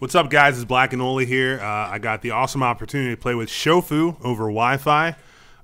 What's up, guys? It's Blakinola here. Uh, I got the awesome opportunity to play with Shofu over Wi-Fi.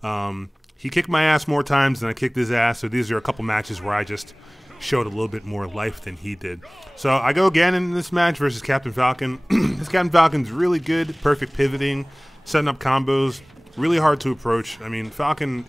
Um, he kicked my ass more times than I kicked his ass, so these are a couple matches where I just showed a little bit more life than he did. So I go again in this match versus Captain Falcon. this Captain Falcon's really good, perfect pivoting, setting up combos, really hard to approach. I mean, Falcon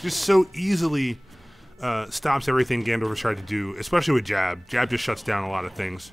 just so easily uh, stops everything Ganondorf tried to do, especially with Jab. Jab just shuts down a lot of things.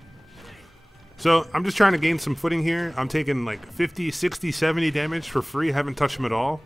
So I'm just trying to gain some footing here. I'm taking like 50, 60, 70 damage for free. Haven't touched him at all.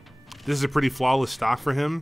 This is a pretty flawless stock for him.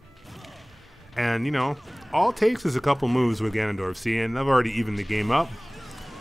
And, you know, all it takes is a couple moves with Ganondorf. See, and I've already evened the game up.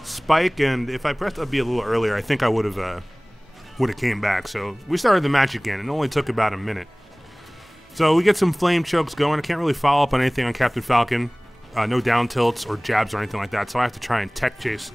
Spike, and if I pressed up B a little earlier, I think I would have uh, would have came back. So we started the match again. and It only took about a minute. So we get some flame chokes going. I can't really follow up on anything on Captain Falcon. Uh, no down tilts or jabs or anything like that. So I have to try and tech chase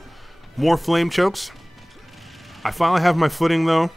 more flame chokes. I finally have my footing though.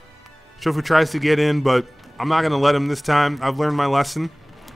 Shofu tries to get in, but I'm not going to let him this time. I've learned my lesson.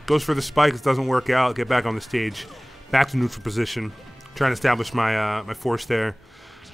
Goes for the spikes, doesn't work out. Get back on the stage. Back to neutral position. Trying to establish my uh, my force there.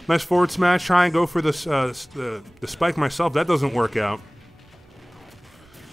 Nice forward smash. Try and go for this, uh, the, the spike myself. That doesn't work out.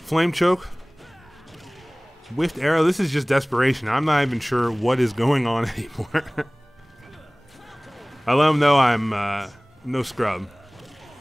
Flame choke. Whiffed arrow. This is just desperation. I'm not even sure what is going on anymore. I let him know I'm uh, no scrub.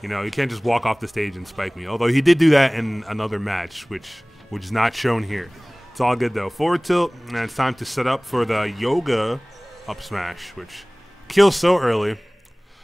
You know, you can't just walk off the stage and spike me. Although he did do that in another match, which which is not shown here. It's all good though. Forward tilt, and it's time to set up for the yoga up smash, which kills so early.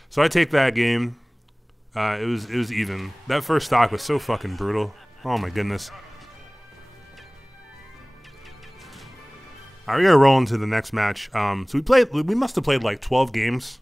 So I take that game. Uh, it was it was even. That first stock was so fucking brutal. Oh my goodness. All right, we gotta roll into the next match. Um, so we played. We must have played like 12 games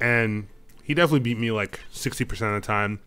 and he definitely beat me like 60% of the time.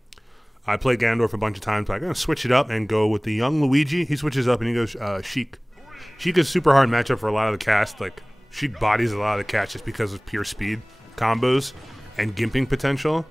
I played Ganondorf a bunch of times, but I'm going to switch it up and go with the young Luigi. He switches up and he goes uh, Sheik. Sheik is super hard matchup for a lot of the cast. Like, Sheik bodies a lot of the cast just because of pure speed, combos, and gimping potential.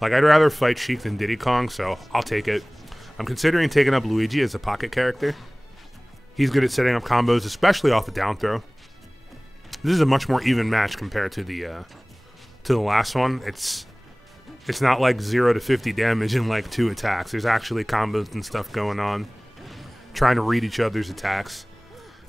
Like, I'd rather fight Sheik than Diddy Kong, so I'll take it. I'm considering taking up Luigi as a pocket character. He's good at setting up combos, especially off the down throw. This is a much more even match compared to the uh, to the last one, it's it's not like zero to fifty damage in like two attacks. There's actually combos and stuff going on, trying to read each other's attacks.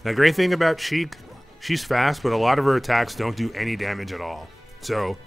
The great thing about Sheik, she's fast, but a lot of her attacks don't do any damage at all. So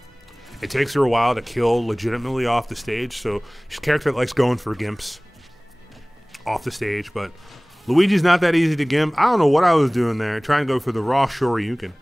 it takes her a while to kill legitimately off the stage. So she's a character that likes going for gimps off the stage, but Luigi's not that easy to gimp. I don't know what I was doing there, trying to go for the raw Shoryuken.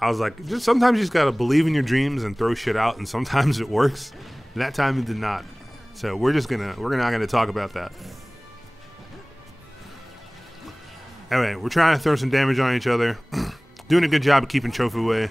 I was like, just sometimes you just gotta believe in your dreams and throw shit out, and sometimes it works. And that time it did not. So we're just gonna we're not gonna talk about that. Anyway, we're trying to throw some damage on each other. doing a good job of keeping Shofu away.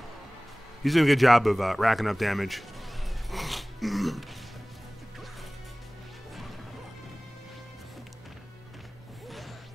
He's doing a good job of uh, racking up damage.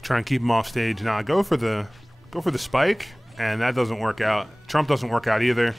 Try and keep him off stage. Now I go for the go for the spike and that doesn't work out. Trump doesn't work out either.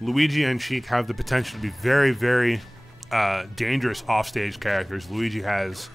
Luigi and Sheik have the potential to be very, very uh, dangerous offstage characters. Luigi has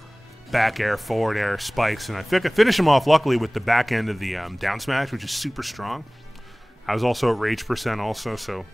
back air, forward air, spikes, and I think I finish him off luckily with the back end of the um, down smash, which is super strong. I was also at rage percent also, so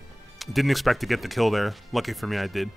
didn't expect to get the kill there. Lucky for me, I did.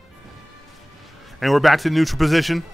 And we're back to neutral position.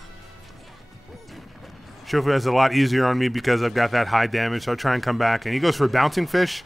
Shofu has a lot easier on me because I've got that high damage, so I try and come back. And he goes for a bouncing fish,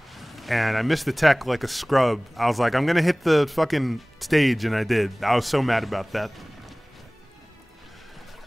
and I missed the tech like a scrub. I was like, I'm going to hit the fucking stage, and I did. I was so mad about that.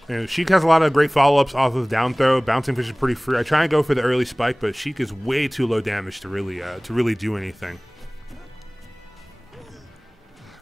And Sheik has a lot of great follow-ups off of down throw. Bouncing fish is pretty free. I try and go for the early spike, but Sheik is way too low damage to really uh, to really do anything.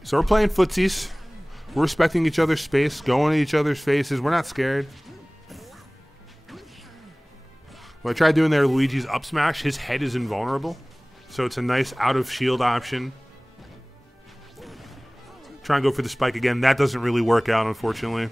So we're playing footsies. We're respecting each other's space, going to each other's faces. We're not scared. What I tried doing there, Luigi's up smash, his head is invulnerable. So it's a nice out of shield option. Try and go for the spike again. That doesn't really work out, unfortunately.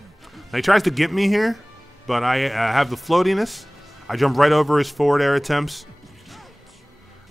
Now he tries to get me here, but I uh, have the floatiness. I jump right over his forward air attempts.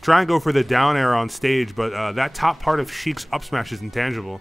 Try and go for the down air on stage, but uh, that top part of Sheik's up smash is intangible.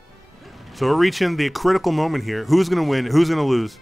So we're reaching the critical moment here. Who's going to win? Who's going to lose?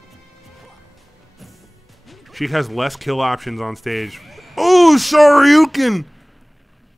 She has less kill options on stage. Oh, Shoryuken!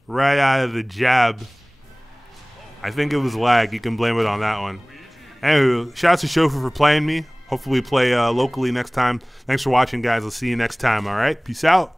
Right out of the jab. I think it was lag. You can blame it on that one. Anywho, shout out to Shofu for playing me. Hopefully, we play uh, locally next time. Thanks for watching, guys. I'll see you next time. All right, peace out.